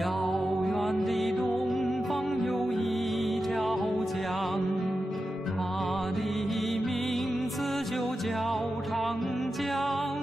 遥远的东方有一条江它的名字就叫长江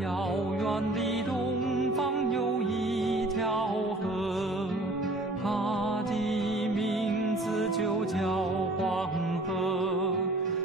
遥远的东方有一条河。它的名字就叫黄河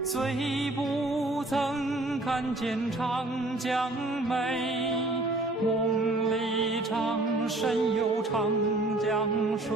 虽不曾看见长江美。梦里常神游长江水。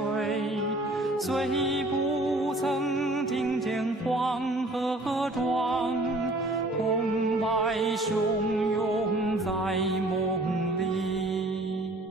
虽不曾听见黄河壮，澎湃汹涌在梦里。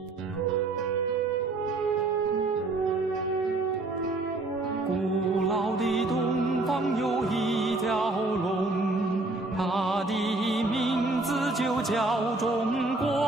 古老的东方有一条龙，它的名字就叫中国。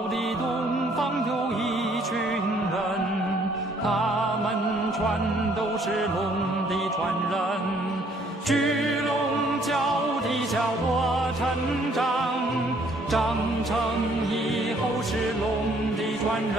古老的东方有一群人，他们全都是龙的传人。巨龙脚底下我成长，长成以后是龙的传人。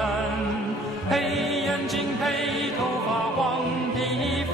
黑眼睛，黑头发，黄皮肤，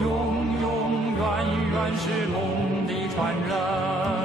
永永远远是龙的传人。